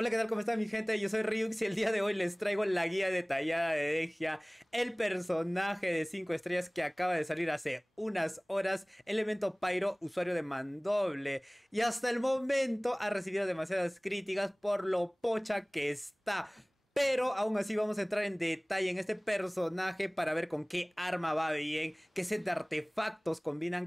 Hola, ¿qué tal? ¿Cómo están mi gente? Yo soy Ryux y el día de hoy les traigo la guía detallada de Degia, el personaje de 5 estrellas que acaba de salir hace unas horas, elemento Pyro, usuario de mandoble, y hasta el momento ha recibido demasiadas críticas por lo pocha que está. Pero aún así vamos a entrar en detalle en este personaje para ver con qué arma va bien, qué set de artefactos combinan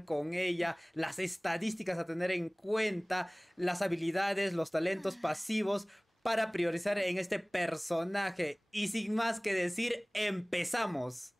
con ella, las estadísticas a tener en cuenta, las habilidades, los talentos pasivos para priorizar en este personaje. Y sin más que decir, empezamos.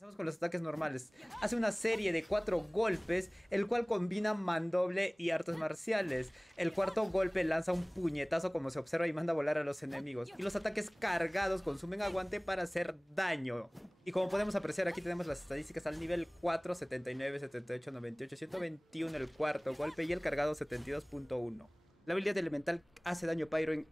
Empezamos con los ataques normales. Hace una serie de cuatro golpes, el cual combina mandoble y artes marciales. El cuarto golpe lanza un puñetazo como se observa y manda a volar a los enemigos. Y los ataques cargados consumen aguante para hacer daño. Y como podemos apreciar aquí tenemos las estadísticas al nivel 4, 79, 78, 98, 121 el cuarto golpe y el cargado 72.1. La habilidad elemental hace daño pyro en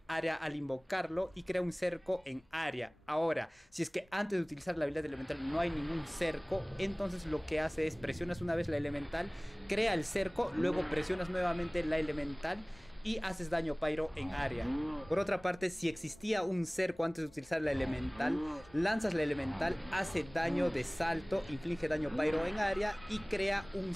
área al invocarlo y crea un cerco en área. Ahora, si es que antes de utilizar la habilidad elemental no hay ningún cerco, entonces lo que hace es presionas una vez la elemental, crea el cerco, luego presionas nuevamente la elemental y haces daño pyro en área. Por otra parte, si existía un cerco antes de utilizar la elemental, lanzas la elemental, hace daño de salto, inflige daño pyro en área y crea un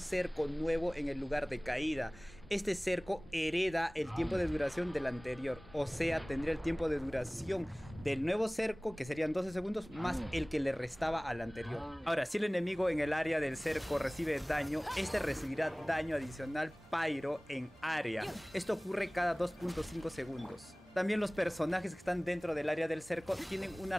cerco nuevo en el lugar de caída. Este cerco hereda el tiempo de duración del anterior, o sea, tendría el tiempo de duración del nuevo cerco, que serían 12 segundos, más el que le restaba al anterior. Ahora, si el enemigo en el área del cerco recibe daño, este recibirá daño adicional pyro en área. Esto ocurre cada 2.5 segundos. También los personajes que están dentro del área del cerco tienen una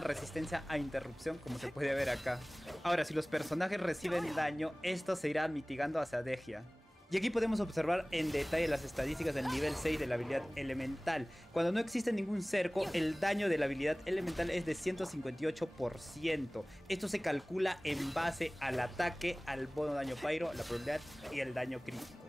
resistencia a interrupción, como se puede ver acá. Ahora, si los personajes reciben daño, esto se irá mitigando hacia Degia. Y aquí podemos observar en detalle las estadísticas del nivel 6 de la habilidad elemental. Cuando no existe ningún cerco, el daño de la habilidad elemental es de 158%. Esto se calcula en base al ataque, al bono daño pyro, la probabilidad y el daño crítico.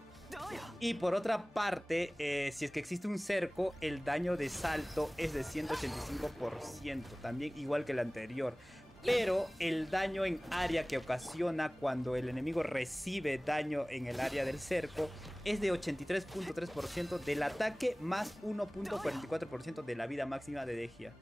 Y por otra parte, eh, si es que existe un cerco, el daño de salto es de 185%, también igual que el anterior. Pero el daño en área que ocasiona cuando el enemigo recibe daño en el área del cerco es de 83.3% del ataque más 1.44% de la vida máxima de Degia.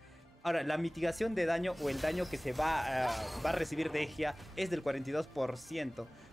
Ahora, la mitigación de daño o el daño que se va va a recibir Degia es del 42%.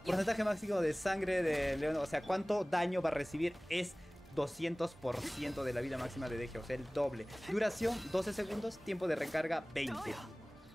Porcentaje máximo de sangre de León, o sea, cuánto daño va a recibir es 200% de la vida máxima de Degia, o sea, el doble. Duración 12 segundos, tiempo de recarga 20.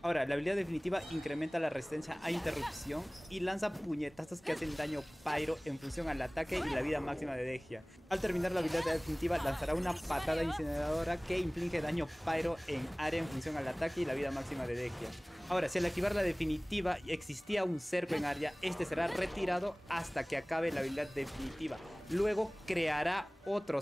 Ahora, la habilidad definitiva incrementa la resistencia a interrupción y lanza puñetazos que hacen daño pyro en función al ataque y la vida máxima de Degia. Al terminar la habilidad definitiva lanzará una patada incineradora que inflige daño pyro en área en función al ataque y la vida máxima de Degia. Ahora, si al activar la definitiva existía un cerco en área, este será retirado hasta que acabe la habilidad definitiva. Luego creará otro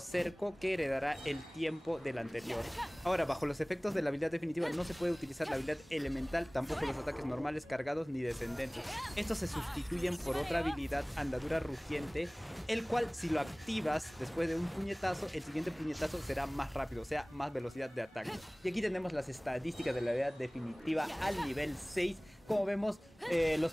cerco que heredará el tiempo del anterior. Ahora, bajo los efectos de la habilidad definitiva no se puede utilizar la habilidad elemental, tampoco los ataques normales cargados ni descendentes. Estos se sustituyen por otra habilidad andadura rugiente, el cual si lo activas después de un puñetazo, el siguiente puñetazo será más rápido, o sea, más velocidad de ataque. Y aquí tenemos las estadísticas de la habilidad definitiva al nivel 6 como vemos, eh, los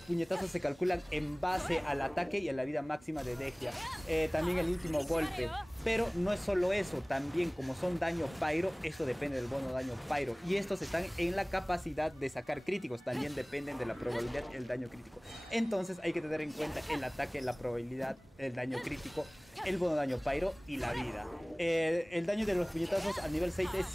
puñetazos se calculan en base al ataque y a la vida máxima de Degia. Eh, también el último golpe. Pero no es solo eso, también como son daño pyro, eso depende del bono daño pyro. Y estos están en la capacidad de sacar críticos, también dependen de la probabilidad del daño crítico. Entonces hay que tener en cuenta el ataque, la probabilidad, el daño crítico, el bono daño pyro y la vida. Eh, el daño de los puñetazos al nivel 6 es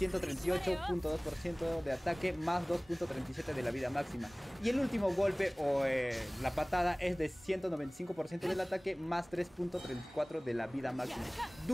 138.2% de ataque más 2.37 de la vida máxima. Y el último golpe o eh, la patada es de 195% del ataque más 3.34 de la vida máxima.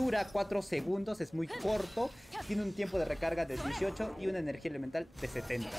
Dura 4 segundos, es muy corto, tiene un tiempo de recarga de 18 y una energía elemental de 70.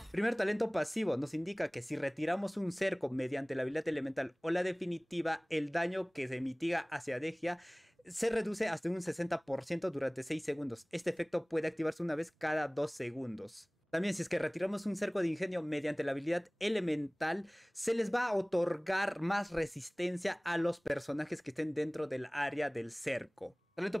Primer talento pasivo nos indica que si retiramos un cerco mediante la habilidad elemental o la definitiva, el daño que se mitiga hacia Degia se reduce hasta un 60% durante 6 segundos. Este efecto puede activarse una vez cada 2 segundos. También si es que retiramos un cerco de ingenio mediante la habilidad elemental, se les va a otorgar más resistencia a los personajes que estén dentro del área del cerco. Talento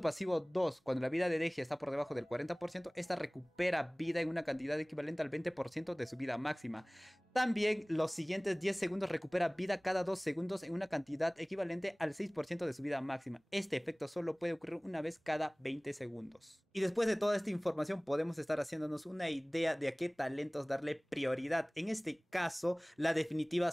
pasivo 2. Cuando la vida de Degia está por debajo del 40%, esta recupera vida en una cantidad equivalente al 20% de su vida máxima. También los siguientes 10 segundos recupera vida cada 2 segundos en una cantidad equivalente al 6% de su vida máxima. Este efecto solo puede ocurrir una vez cada 20 segundos. Y después de toda esta información podemos estar haciéndonos una idea de a qué talentos darle prioridad. En este caso, la definitiva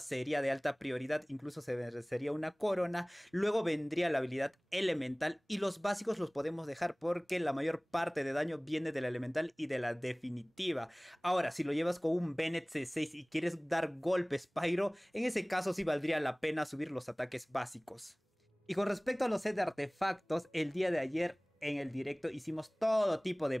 sería de alta prioridad, incluso se sería una corona. Luego vendría la habilidad elemental y los básicos los podemos dejar porque la mayor parte de daño viene de la elemental y de la definitiva. Ahora, si lo llevas con un Bennett C6 y quieres dar golpes Pyro, en ese caso sí valdría la pena subir los ataques básicos. Y con respecto a los set de artefactos, el día de ayer en el directo hicimos todo tipo de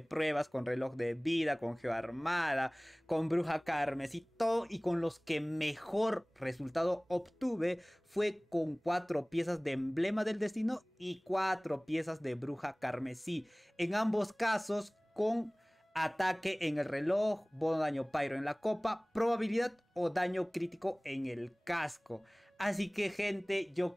pruebas con reloj de vida, con geoarmada, con bruja carmesí, todo y con los que mejor resultado obtuve fue con cuatro piezas de emblema del destino y cuatro piezas de bruja carmesí. En ambos casos con ataque en el reloj, bono daño pyro en la copa, probabilidad o daño crítico en el casco. Así que gente, yo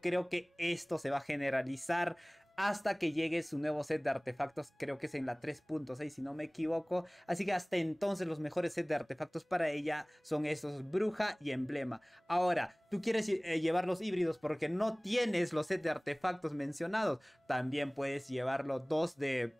creo que esto se va a generalizar hasta que llegue su nuevo set de artefactos, creo que es en la 3.6 si no me equivoco, así que hasta entonces los mejores sets de artefactos para ella son estos bruja y emblema. Ahora, tú quieres eh, llevar los híbridos porque no tienes los sets de artefactos mencionados, también puedes llevarlo dos de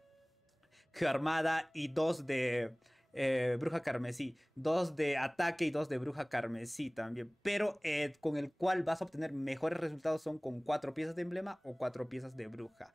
armada y dos de eh, bruja carmesí, dos de ataque y dos de bruja carmesí también, pero eh, con el cual vas a obtener mejores resultados son con cuatro piezas de emblema o cuatro piezas de bruja.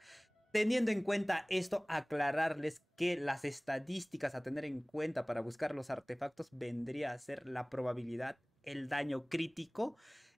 Teniendo en cuenta esto, aclararles que las estadísticas a tener en cuenta para buscar los artefactos vendría a ser la probabilidad, el daño crítico,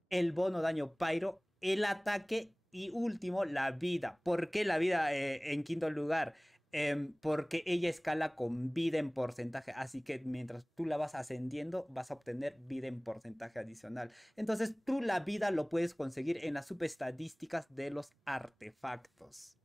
el bono daño pyro, el ataque y último, la vida. ¿Por qué la vida eh, en quinto lugar? Em, porque ella escala con vida en porcentaje. Así que mientras tú la vas ascendiendo, vas a obtener vida en porcentaje adicional. Entonces tú la vida lo puedes conseguir en las subestadísticas de los artefactos.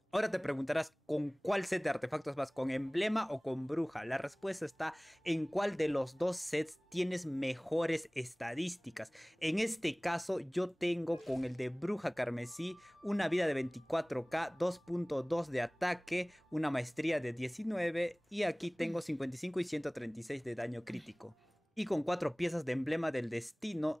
Ahora te preguntarás con cuál set de artefactos vas, con emblema o con bruja. La respuesta está en cuál de los dos sets tienes mejores estadísticas. En este caso yo tengo con el de bruja carmesí una vida de 24k, 2.2 de ataque, una maestría de 19 y aquí tengo 55 y 136 de daño crítico y con cuatro piezas de emblema del destino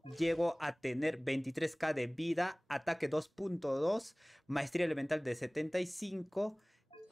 llego a tener 23k de vida, ataque 2.2, maestría elemental de 75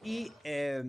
y eh,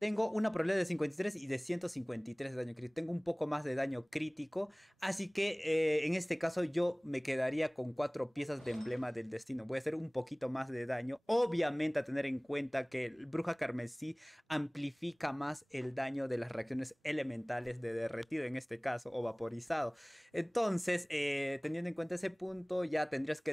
tengo una probabilidad de 53 y de 153 de daño crítico. Tengo un poco más de daño crítico. Así que eh, en este caso yo me quedaría con cuatro piezas de emblema del destino. Voy a hacer un poquito más de daño. Obviamente a tener en cuenta que el Bruja Carmesí amplifica más el daño de las reacciones elementales de derretido en este caso o vaporizado. Entonces eh, teniendo en cuenta ese punto ya tendrías que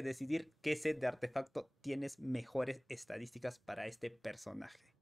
decidir qué set de artefacto tienes mejores estadísticas para este personaje.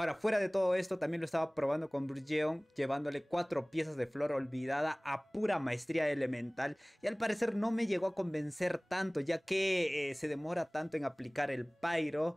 Ahora, fuera de todo esto, también lo estaba probando con Brugeon, llevándole cuatro piezas de flor olvidada a pura maestría elemental. Y al parecer no me llegó a convencer tanto, ya que eh, se demora tanto en aplicar el Pyro.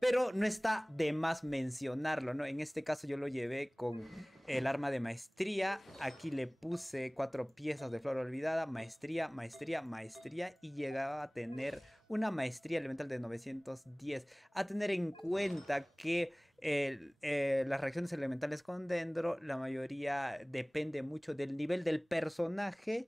Pero no está de más mencionarlo, ¿no? En este caso yo lo llevé con el arma de maestría. Aquí le puse cuatro piezas de flor olvidada, maestría, maestría, maestría. Y llegaba a tener una maestría elemental de 910. A tener en cuenta que eh, las reacciones elementales con Dendro, la mayoría depende mucho del nivel del personaje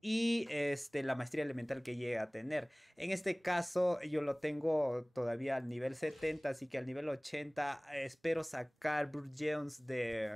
y este, la maestría elemental que llegue a tener. En este caso yo lo tengo todavía al nivel 70, así que al nivel 80 espero sacar Jones de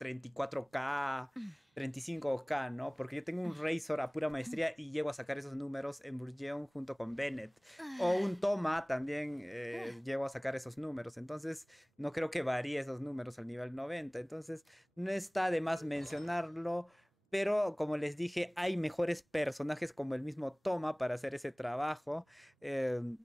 34k, mm, 35k, ¿no? Porque yo tengo un Razor a pura maestría y llego a sacar esos números en Burgeon junto con Bennett. O un Toma también eh, llego a sacar esos números. Entonces, no creo que varíe esos números al nivel 90. Entonces, no está de más mencionarlo. Pero como les dije, hay mejores personajes como el mismo Toma para hacer ese trabajo. Em,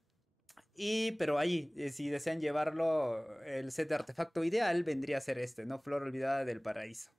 y, pero ahí, eh, si desean llevarlo, el set de artefacto ideal vendría a ser este, ¿no? Flor olvidada del paraíso.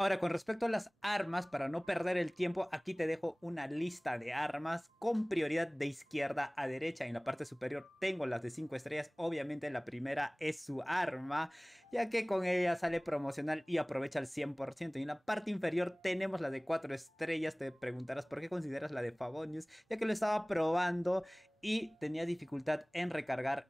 Ahora, con respecto a las armas, para no perder el tiempo, aquí te dejo una lista de armas con prioridad de izquierda a derecha. En la parte superior tengo las de 5 estrellas. Obviamente la primera es su arma, ya que con ella sale promocional y aprovecha al 100%. Y en la parte inferior tenemos la de 4 estrellas. Te preguntarás por qué consideras la de Favonius, ya que lo estaba probando y tenía dificultad en recargar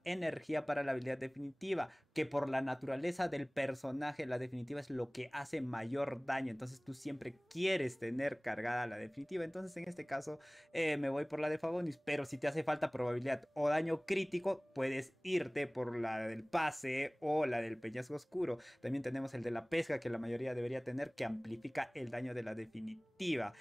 energía para la habilidad definitiva, que por la naturaleza del personaje la definitiva es lo que hace mayor daño, entonces tú siempre quieres tener cargada la definitiva, entonces en este caso eh, me voy por la de Fagonis, pero si te hace falta probabilidad o daño crítico, puedes irte por la del pase o la del peñasco oscuro, también tenemos el de la pesca que la mayoría debería tener que amplifica el daño de la definitiva.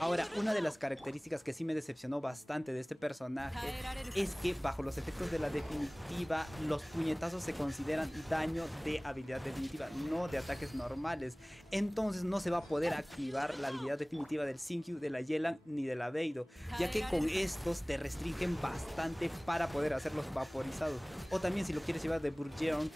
Ahora, una de las características que sí me decepcionó bastante de este personaje es que bajo los efectos de la definitiva, los puñetazos se consideran daño de habilidad definitiva, no de ataques normales. Entonces no se va a poder activar la habilidad definitiva del Sinkyu, de la Yelan ni de la Beido, ya que con estos te restringen bastante para poder hacerlos vaporizados. O también si lo quieres llevar de Burgeon,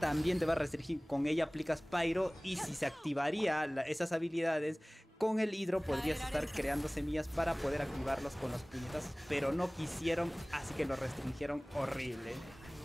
también te va a restringir. Con ella aplicas Pyro y si se activaría esas habilidades, con el hidro podrías estar creando semillas para poder activarlos con los puñetas, pero no quisieron, así que lo restringieron horrible.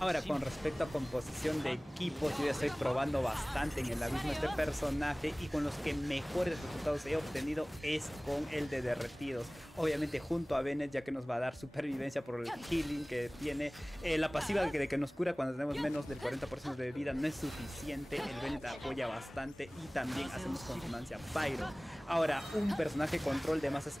Ahora, con respecto a composición de equipos, yo ya estoy probando bastante en el abismo este personaje y con los que mejores resultados he obtenido es con el de derretidos. Obviamente junto a Bennett, ya que nos va a dar supervivencia por el healing que tiene. Eh, la pasiva de que nos cura cuando tenemos menos del 40% de vida no es suficiente. El Bennett apoya bastante y también hacemos consonancia Pyro. Ahora, un personaje control de masas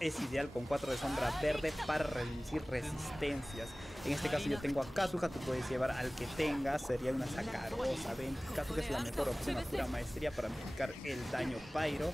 es ideal con 4 de sombra verde para reducir resistencias. En este caso yo tengo a Kazuha, tú puedes llevar al que tengas, sería una sacarosa. Ven, Kazuha es la mejor opción pura maestría para amplificar el daño Pyro.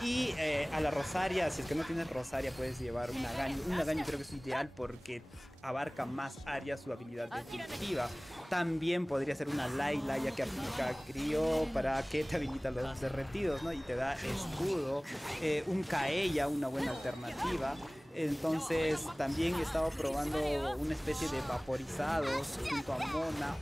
Y eh, a la Rosaria, si es que no tienes Rosaria, puedes llevar una Gaño. Una Gaño creo que es ideal porque abarca más áreas su habilidad definitiva. También podría ser una Laila, ya que aplica Crío para que te habilita los derretidos, ¿no? Y te da escudo. Eh, un Kaeya, una buena alternativa. Entonces también he estado probando una especie de vaporizados junto a Mona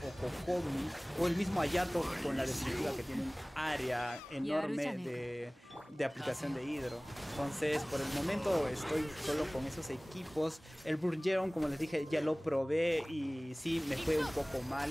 o Kokomi o el mismo Ayato con la definitiva que tiene un área enorme de, de aplicación de hidro. Entonces por el momento estoy solo con esos equipos. El Burgeon como les dije ya lo probé y sí me fue un poco mal.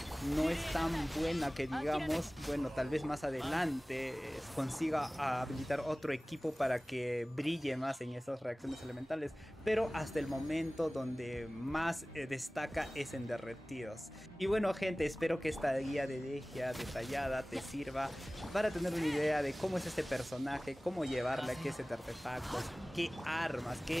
No es tan buena que digamos, bueno tal vez más adelante consiga habilitar otro equipo para que brille más en esas reacciones elementales pero hasta el momento donde más eh, destaca es en derretidos. Y bueno gente, espero que esta guía de Degia detallada te sirva para tener una idea de cómo es este personaje, cómo llevarle a qué set artefactos, qué armas, qué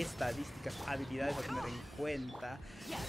estadísticas, habilidades a tener en cuenta.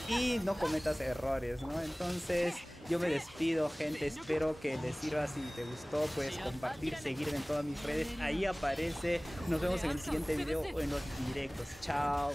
Y no cometas errores, ¿no? Entonces yo me despido gente, espero que les sirva, si te gustó puedes compartir, seguirme en todas mis redes, ahí aparece, nos vemos en el siguiente video o en los directos, chao.